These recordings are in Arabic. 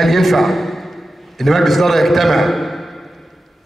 هل ينفع إن مجلس إدارة يجتمع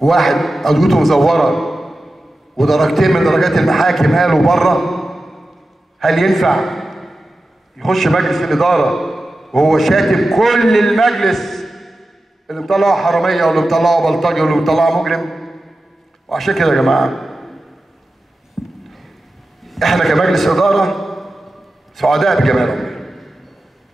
واحد قضيته مزورة ودرجتين من درجات المحاكم قالوا بره هل ينفع يخش مجلس الإدارة وهو شاتم كل المجلس اللي مطلعه حرامية واللي مطلعه بلطجي واللي مطلعه مجرم؟ وعشان كده يا جماعة إحنا كمجلس إدارة سعداء بجمال عمر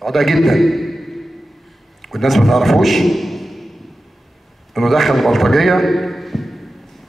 سعداء جدا. والناس ما تعرفوش انه دخل البلطجية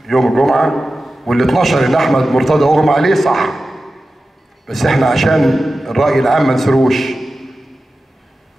يوم الجمعة وال 12 اللي أحمد مرتضى اغمى عليه صح. بس إحنا عشان الرأي العام ما نسروش.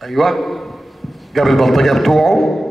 أيوه جاب البلطجية بتوعه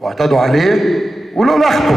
واعتدوا عليه ولولا اخته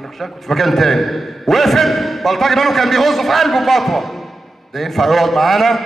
أنا مش كنت في مكان تاني. وقفت بلطجي منه كان بيغص في قلبه بمطوه ده ينفع يقعد معانا؟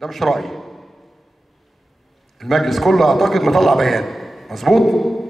ده مش رأيي. المجلس كله أعتقد مطلع بيان. مظبوط؟